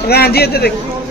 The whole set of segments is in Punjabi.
ਪ੍ਰਧਾਨ ਜੀ ਇੱਥੇ ਦੇਖੋ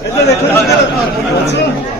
ਇੱਥੇ ਦੇਖੋ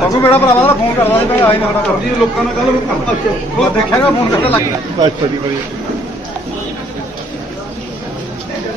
ਬਾਬੂ ਮੇਰਾ ਭਰਾਵਾ ਦਾ ਫੋਨ ਕਰਦਾ ਸੀ ਮੈਂ ਆਈ ਨਾ ਕਰ ਜੀ ਲੋਕਾਂ ਨੇ ਕੱਲ ਕਰਦਾ ਮੈਂ ਦੇਖਿਆਗਾ ਫੋਨ ਕਰਦਾ ਲੱਗ ਗਿਆ? ਅੱਛਾ ਜੀ ਬੜੀ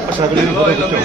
ਅੱਛਾ ਅਗਲੀ ਨੂੰ ਫੋਟੋ ਖਿੱਚੋ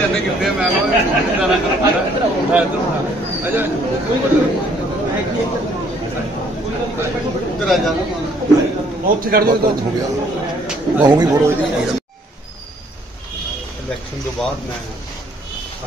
ਇੱਧਰ ਆ ਜਾ। ਉੱਥੇ ਖੜ ਜਾ ਹੋ ਗਿਆ। ਬਹੁ ਵੀ ਫੋਟੋ ਇਹਦੀ। ਇਲੈਕਸ਼ਨ ਤੋਂ ਬਾਅਦ ਮੈਂ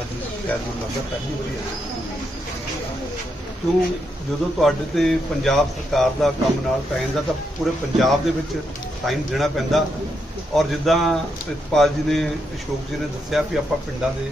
ਅੱਜ ਕੈਬਨਿਟ ਮੈਂਬਰ ਪਹਿਲੀ ਵਾਰੀ ਆਇਆ ਕਿਉਂ ਜਦੋਂ ਤੁਹਾਡੇ ਤੇ ਪੰਜਾਬ ਸਰਕਾਰ ਦਾ ਕੰਮ ਨਾਲ ਪੈ ਜਾਂਦਾ ਤਾਂ ਪੂਰੇ ਪੰਜਾਬ ਦੇ ਵਿੱਚ ਟਾਈਮ ਦੇਣਾ ਪੈਂਦਾ। ਔਰ ਜਿੱਦਾਂ ਪ੍ਰਿਤਪਾਲ ਜੀ ਨੇ, ਅਸ਼ੋਕ ਜੀ ਨੇ ਦੱਸਿਆ ਵੀ ਆਪਾਂ ਪਿੰਡਾਂ ਦੇ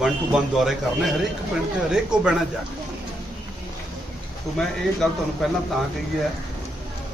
ਵਨ ਟੂ ਵਨ ਦੌਰੇ ਕਰਨੇ, ਹਰੇਕ ਪਿੰਡ 'ਚ ਹਰੇਕ ਕੋ ਬਹਿਣਾ ਜਾ ਕੇ। ਸੋ ਮੈਂ ਇਹ ਗੱਲ ਤੁਹਾਨੂੰ ਪਹਿਲਾਂ ਤਾਂ ਕਹੀ ਹੈ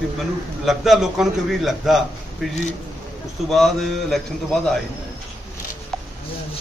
ਕਿ ਮੈਨੂੰ ਲੱਗਦਾ, ਲੋਕਾਂ ਨੂੰ ਕਿਉਂ ਵੀ ਲੱਗਦਾ ਵੀ ਜੀ ਉਸ ਤੋਂ ਬਾਅਦ ਇਲੈਕਸ਼ਨ ਤੋਂ ਬਾਅਦ ਆਏ।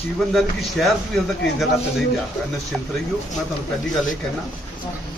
ਜੀਵਨ ਦਲ ਕੀ ਸ਼ਹਿਰ 'ਚ ਵੀ ਹਾਲੇ ਤੱਕ ਇਸ ਜਗ੍ਹਾ ਨਹੀਂ ਜਾ ਪਾਇਆ ਨਿਸ਼ਚਿੰਤ ਰਹੀਓ। ਮੈਂ ਤੁਹਾਨੂੰ ਪਹਿਲੀ ਗੱਲ ਇਹ ਕਹਿਣਾ,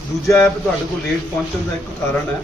ਦੂਜਾ ਹੈ ਵੀ ਤੁਹਾਡੇ ਕੋਲ ਲੇਟ ਪਹੁੰਚਣ ਦਾ ਇੱਕ ਕਾਰਨ ਹੈ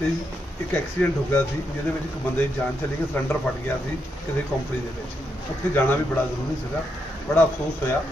ਤੇ ਇੱਕ ਐਕਸੀਡੈਂਟ ਹੋ ਗਿਆ ਸੀ, ਜਿਹਦੇ ਵਿੱਚ ਇੱਕ ਬੰਦੇ ਦੀ ਜਾਨ ਚਲੀ ਗਈ ਸਿਲੰਡਰ ਫਟ ਗਿਆ ਸੀ ਕਿਸੇ ਕੰਪਨੀ ਦੇ ਵਿੱਚ। ਉੱਥੇ ਜਾਣਾ ਵੀ ਬੜਾ ਜ਼ਰੂਰੀ ਸੀਗਾ, ਬੜਾ ਅਫਸੋਸ ਹੋਇਆ।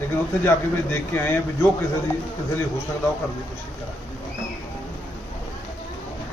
ਲੇਕਿਨ ਉੱਥੇ ਜਾ ਕੇ ਵੀ ਦੇਖ ਕੇ ਆਏ ਆ ਵੀ ਜੋ ਕਿਸੇ ਦੀ, ਕਿਸੇ ਲਈ ਹੋ ਸਕਦਾ, ਉਹ ਕਰਨ ਦੀ ਕੋਸ਼ਿਸ਼ ਕਰਾਂਗੇ।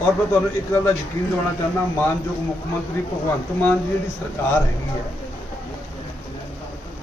ਔਰ ਮੈਂ ਤੁਹਾਨੂੰ ਇੱਕ ਗੱਲ ਦਾ ਯਕੀਨ ਦਿਵਾਉਣਾ ਚਾਹੁੰਦਾ, ਮਾਨਯੋਗ ਮੁੱਖ ਮੰਤਰੀ ਭਗਵੰਤ ਮਾਨ ਜੀ, ਜਿਹੜੀ ਸਰਕਾਰ ਹੈਗੀ ਹੈ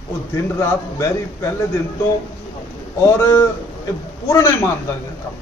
ਉਹ ਦਿਨ ਰਾਤ ਬਹਿਰੀ ਪਹਿਲੇ ਦਿਨ ਤੋਂ ਔਰ ਇਹ ਪੂਰਨ ਇਮਾਨਦਾਰੀ ਨਾਲ ਕੰਮ।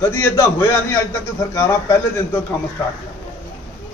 ਕਦੀ ਇਦਾਂ ਹੋਇਆ ਨਹੀਂ, ਅੱਜ ਤੱਕ ਸਰਕਾਰਾਂ ਪਹਿਲੇ ਦਿਨ ਤੋਂ ਕੰਮ ਸਟਾਰਟ ਕਰ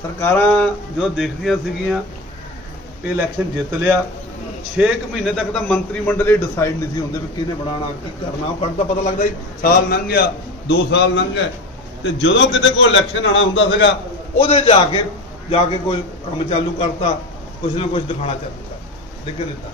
ਸਰਕਾਰਾਂ ਜੋ ਦੇਖਦੀਆਂ ਸੀਗੀਆਂ ਇਹ ਇਲੈਕਸ਼ਨ ਜਿੱਤ ਲਿਆ। 6 ਮਹੀਨੇ ਤੱਕ ਤਾਂ ਮੰਤਰੀ ਮੰਡਲ ਹੀ ਡਿਸਾਈਡ ਨਹੀਂ ਸੀ ਹੁੰਦੇ ਵੀ ਕਿਹਨੇ ਬਣਾਉਣਾ, ਕੀ ਕਰਨਾ। ਉਹ ਕੱਢ ਤਾਂ ਪਤਾ ਲੱਗਦਾ ਸਾਲ ਲੰਘ ਗਿਆ 2 ਸਾਲ ਲੰਘ ਗਏ। ਤੇ ਜਦੋਂ ਕਿਤੇ ਕੋਈ ਇਲੈਕਸ਼ਨ ਆਣਾ ਹੁੰਦਾ ਸੀਗਾ, ਉਹਦੇ ਜਾ ਕੇ ਜਾ ਕੇ ਕੋਈ ਕੰਮ ਚਾਲੂ ਕਰਤਾ। ਕੁਛ ਨਾ ਕੁਛ ਦਿਖਾਣਾ ਚਾਲੂ ਕਰ ਲੇਕਿਨ ਇਦਾਂ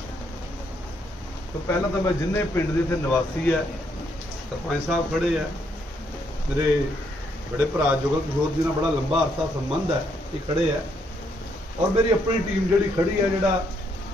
ਤਾਂ ਪਹਿਲਾਂ ਤਾਂ ਮੈਂ ਜਿੰਨੇ ਪਿੰਡ ਦੇ ਇੱਥੇ ਨਿਵਾਸੀ ਹੈ ਸਰਪੰਚ ਸਾਹਿਬ ਖੜੇ ਆ, ਮੇਰੇ ਬੜੇ ਭਰਾ ਜੁਗਲ ਕਿਸ਼ੋਰ ਜੀ ਨਾਲ ਬੜਾ ਲੰਬਾ ਅਰਸਾ ਸੰਬੰਧ ਹੈ ਇਹ ਖੜੇ ਆ। ਔਰ ਮੇਰੀ ਆਪਣੀ ਟੀਮ ਜਿਹੜੀ ਖੜੀ ਹੈ ਜਿਹੜਾ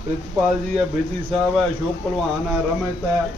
ਪ੍ਰਿਤਪਾਲ ਜੀ ਹੈ ਬੇਦੀ ਸਾਹਿਬ ਹੈ ਅਸ਼ੋਕ ਭਲਵਾਨ ਹੈ ਰਮਿਤ ਹੈ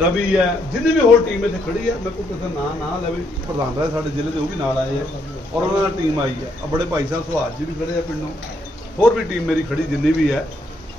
ਰਵੀ ਹੈ ਜਿੰਨੀ ਵੀ ਹੋਰ ਟੀਮ ਇੱਥੇ ਖੜੀ ਹੈ ਮੈਂ ਕੋਈ ਕਿਸੇ ਨਾਂ ਨਾ ਲਵੇ, ਪ੍ਰਧਾਨ ਰਾਏ ਸਾਡੇ ਜ਼ਿਲ੍ਹੇ ਦੇ ਉਹ ਵੀ ਨਾਲ ਆਏ ਆ, ਔਰ ਉਹਨਾਂ ਨਾਲ ਟੀਮ ਆਈ ਹੈ ਆ ਬੜੇ ਭਾਈ ਸਾਹਿਬ ਸੁਹਾਜ ਜੀ ਵੀ ਖੜੇ ਆ ਪਿੰਡੋਂ। ਹੋਰ ਵੀ ਟੀਮ ਮੇਰੀ ਖੜੀ ਜਿੰਨੀ ਵੀ ਹੈ,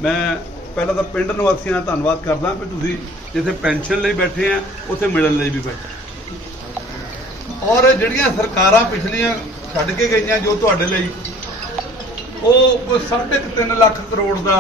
ਮੈਂ ਪਹਿਲਾਂ ਤਾਂ ਪਿੰਡ ਨਿਵਾਸੀਆਂ ਦਾ ਧੰਨਵਾਦ ਕਰਦਾ ਵੀ ਤੁਸੀਂ ਜਿੱਥੇ ਪੈਨਸ਼ਨ ਲਈ ਬੈਠੇ ਆ, ਉੱਥੇ ਮਿਲਣ ਲਈ ਵੀ ਬੈਠੇ। ਔਰ ਜਿਹੜੀਆਂ ਸਰਕਾਰਾਂ ਪਿਛਲੀਆਂ ਛੱਡ ਕੇ ਗਈਆਂ ਜੋ ਤੁਹਾਡੇ ਲਈ, ਉਹ ਕੋਈ 3.5 ਲੱਖ ਕਰੋੜ ਦਾ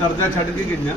ਕਰਜ਼ਾ ਛੱਡ ਕੇ ਗਈਆਂ।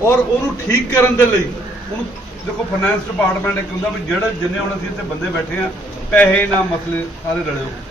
ਔਰ ਉਹਨੂੰ ਠੀਕ ਕਰਨ ਦੇ ਲਈ, ਉਹਨੂੰ ਦੇਖੋ ਫਾਈਨੈਂਸ ਡਿਪਾਰਟਮੈਂਟ ਇੱਕ ਹੁੰਦਾ ਵੀ ਜਿਹੜਾ ਜਿੰਨੇ ਹੁਣ ਅਸੀਂ ਇੱਥੇ ਬੰਦੇ ਬੈਠੇ ਆ, ਪੈਸੇ ਨਾ ਮਸਲੇ ਸਾਰੇ ਰਲੇ ਹੋਏ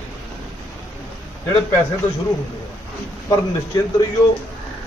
ਜਿਹੜੇ ਪੈਸੇ ਤੋਂ ਸ਼ੁਰੂ ਹੁੰਦੇ ਆ। ਪਰ ਨਿਸ਼ਚਿੰਤ ਰਹੀਓ,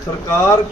ਸਰਕਾਰ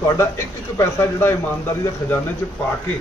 ਤੁਹਾਡਾ ਇੱਕ ਇੱਕ ਪੈਸਾ ਜਿਹੜਾ ਇਮਾਨਦਾਰੀ ਦਾ ਖਜ਼ਾਨੇ 'ਚ ਪਾ ਕੇ,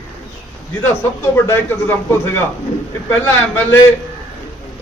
ਜਿਹਦਾ ਸਭ ਤੋਂ ਵੱਡਾ ਇੱਕ ਐਗਜ਼ਾਮਪਲ ਸੀਗਾ, ਇਹ ਪਹਿਲਾ ਐਮਐਲਏ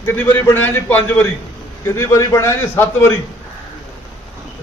ਕਿੰਨੀ ਵਾਰੀ ਬਣਿਆ ਜੀ? 5 ਵਾਰੀ। ਕਿੰਨੀ ਵਾਰੀ ਬਣਿਆ ਜੀ? 7 ਵਾਰੀ।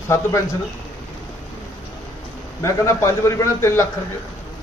7 ਪੈਨਸ਼ਨ। ਮੈਂ ਕਹਿੰਦਾ 5 ਵਾਰੀ ਬਣਿਆ 3 ਲੱਖ ਰੁਪਏ।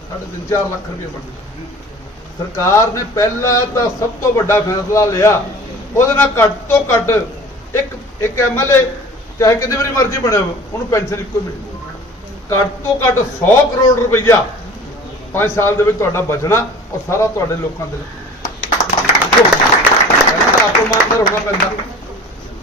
ਸਾਢੇ 3 4 ਲੱਖ ਰੁਪਏ ਬਣ ਸਰਕਾਰ ਨੇ ਪਹਿਲਾ ਤਾਂ ਸਭ ਤੋਂ ਵੱਡਾ ਫੈਸਲਾ ਲਿਆ, ਉਹਦੇ ਨਾਲ ਘੱਟ ਤੋਂ ਘੱਟ ਇੱਕ ਇੱਕ ਐਮਐਲਏ ਚਾਹੇ ਕਿੰਨੀ ਵਾਰੀ ਮਰਜ਼ੀ ਬਣਿਆ ਹੋਵੇ, ਉਹਨੂੰ ਪੈਨਸ਼ਨ ਇੱਕੋ ਹੀ ਮਿਲੇਗੀ ਘੱਟ ਤੋਂ ਘੱਟ 100 ਕਰੋੜ ਰੁਪਈਆ 5 ਸਾਲ ਦੇ ਵਿੱਚ ਤੁਹਾਡਾ ਬਚਣਾ ਔਰ ਸਾਰਾ ਤੁਹਾਡੇ ਲੋਕਾਂ ਦੇ ਲਈ। ਪਹਿਲਾਂ ਆਪਮਾਨਦਾਰ ਹੋਣਾ ਪੈਂਦਾ।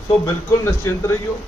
ਸੋ ਬਿਲਕੁਲ ਨਿਸ਼ਚਿੰਤ ਰਹੀਓ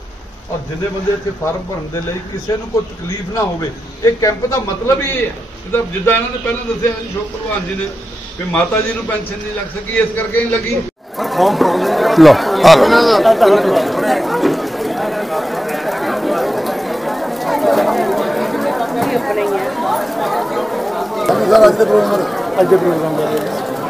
ਔਰ ਜਿੰਨੇ ਬੰਦੇ ਇੱਥੇ ਫਾਰਮ ਭਰਨ ਦੇ ਲਈ ਕਿਸੇ ਨੂੰ ਕੋਈ ਤਕਲੀਫ ਨਾ ਹੋਵੇ ਇਹ ਕੈਂਪ ਦਾ ਮਤਲਬ ਹੀ ਇਹ ਹੈ। ਜਿੱਦਾਂ ਜਿੱਦਾਂ ਇਹਨਾਂ ਨੇ ਪਹਿਲਾਂ ਦੱਸਿਆ ਸ਼ੋਕ ਭਲਵਾਨ ਜੀ ਨੇ ਕਿ ਮਾਤਾ ਜੀ ਨੂੰ ਪੈਨਸ਼ਨ ਨਹੀਂ ਲੱਗ ਸਕੀ ਇਸ ਕਰਕੇ ਨਹੀਂ ਲੱਗੀ। ਲੋ ਆ ਲੋ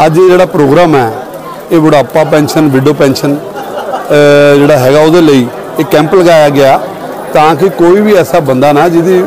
ਅੱਜ ਇਹ ਜਿਹੜਾ ਪ੍ਰੋਗਰਾਮ ਹੈ, ਇਹ ਬੁਢਾਪਾ ਪੈਨਸ਼ਨ, ਵਿਡੋ ਪੈਨਸ਼ਨ ਜਿਹੜਾ ਹੈਗਾ ਉਹਦੇ ਲਈ ਇਹ ਕੈਂਪ ਲਗਾਇਆ ਗਿਆ ਤਾਂ ਕਿ ਕੋਈ ਵੀ ਐਸਾ ਬੰਦਾ ਨਾ ਜਿਹਦੀ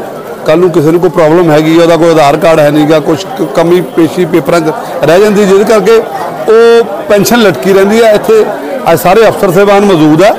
ਕੱਲ ਨੂੰ ਕਿਸੇ ਨੂੰ ਕੋਈ ਪ੍ਰੋਬਲਮ ਹੈਗੀ ਉਹਦਾ ਕੋਈ ਆਧਾਰ ਕਾਰਡ ਹੈ ਨਹੀਂਗਾ ਕੁਝ ਕਮੀ ਪੇਸ਼ੀ ਪੇਪਰਾਂ 'ਚ ਰਹਿ ਜਾਂਦੀ ਜਿਹਦੇ ਕਰਕੇ ਉਹ ਪੈਨਸ਼ਨ ਲਟਕੀ ਰਹਿੰਦੀ ਹੈ। ਇੱਥੇ ਅੱਜ ਸਾਰੇ ਅਫਸਰ ਸਾਹਿਬਾਨ ਮੌਜੂਦ ਹੈ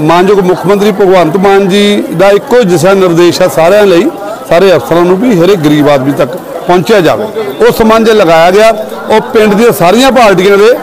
ਮਾਨਯੋਗ ਮੁੱਖ ਮੰਤਰੀ ਭਗਵੰਤ ਮਾਨ ਜੀ ਦਾ ਇੱਕੋ ਦਿਸ਼ਾ ਨਿਰਦੇਸ਼ ਹੈ ਸਾਰਿਆਂ ਲਈ, ਸਾਰੇ ਅਫਸਰਾਂ ਨੂੰ ਵੀ ਹਰੇਕ ਗਰੀਬ ਆਦਮੀ ਤੱਕ ਪਹੁੰਚਿਆ ਜਾਵੇ। ਉਹ ਸਮਾਨ ਜੇ ਲਗਾਇਆ ਗਿਆ, ਉਹ ਪਿੰਡ ਦੀਆਂ ਸਾਰੀਆਂ ਪਾਰਟੀਆਂ ਦੇ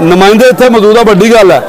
ਨੁਮਾਇੰਦੇ ਇੱਥੇ ਮੌਜੂਦ ਆ, ਵੱਡੀ ਗੱਲ ਹੈ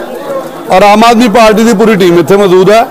ਔਰ ਆਮ ਆਦਮੀ ਪਾਰਟੀ ਦੀ ਪੂਰੀ ਟੀਮ ਇੱਥੇ ਮੌਜੂਦ ਹੈ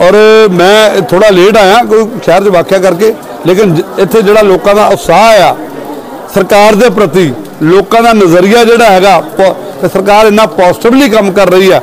ਔਰ ਮੈਂ ਥੋੜਾ ਲੇਟ ਆਇਆ, ਕੋਈ ਸ਼ਹਿਰ 'ਚ ਵਾਕਿਆ ਕਰਕੇ, ਲੇਕਿਨ ਇੱਥੇ ਜਿਹੜਾ ਲੋਕਾਂ ਦਾ ਉਤਸ਼ਾਹ ਆ, ਸਰਕਾਰ ਦੇ ਪ੍ਰਤੀ ਲੋਕਾਂ ਦਾ ਨਜ਼ਰੀਆ ਜਿਹੜਾ ਹੈਗਾ ਤੇ ਸਰਕਾਰ ਇੰਨਾ ਪੋਜ਼ਿਟਿਵਲੀ ਕੰਮ ਕਰ ਰਹੀ ਹੈ।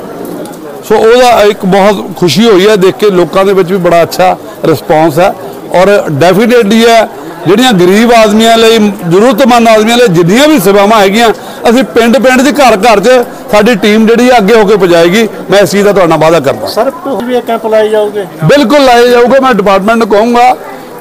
ਸੋ ਉਹਦਾ ਇੱਕ ਬਹੁਤ ਖੁਸ਼ੀ ਹੋਈ ਹੈ ਦੇਖ ਕੇ ਲੋਕਾਂ ਦੇ ਵਿੱਚ ਵੀ ਬੜਾ ਅੱਛਾ ਰਿਸਪਾਂਸ ਹੈ। ਔਰ ਡੈਫੀਨੇਟਲੀ ਹੈ ਜਿਹੜੀਆਂ ਗਰੀਬ ਆਦਮੀਆਂ ਲਈ ਜ਼ਰੂਰਤਮੰਦ ਆਦਮੀਆਂ ਲਈ ਜਿੰਨੀਆਂ ਵੀ ਸੇਵਾਵਾਂ ਹੈਗੀਆਂ ਅਸੀਂ ਪਿੰਡ ਪਿੰਡ ਦੀ ਘਰ ਘਰ 'ਚ ਸਾਡੀ ਟੀਮ ਜਿਹੜੀ ਹੈ ਅੱਗੇ ਹੋ ਕੇ ਪਹੁੰਚਾਏਗੀ। ਮੈਂ ਇਸ ਚੀਜ਼ ਦਾ ਤੁਹਾਡਾ ਵਾਅਦਾ ਕਰਦਾ। ਸਰ ਤੁਸੀਂ ਵੀ ਕੈਂਪ ਲਾਏ ਜਾਓਗੇ? ਬਿਲਕੁਲ ਲਾਏ ਜਾਊਗਾ ਮੈਂ ਡਿਪਾਰਟਮੈਂਟ ਨੂੰ ਕਹੂੰਗਾ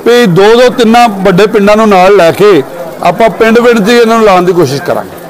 ਵੀ ਦੋ ਦੋ ਤਿੰਨਾਂ ਵੱਡੇ ਪਿੰਡਾਂ ਨੂੰ ਨਾਲ ਲੈ ਕੇ ਆਪਾਂ ਪਿੰਡ ਪਿੰਡ 'ਚ ਹੀ ਇਹਨਾਂ ਨੂੰ ਲਾਉਣ ਦੀ ਕੋਸ਼ਿਸ਼ ਕਰਾਂਗੇ।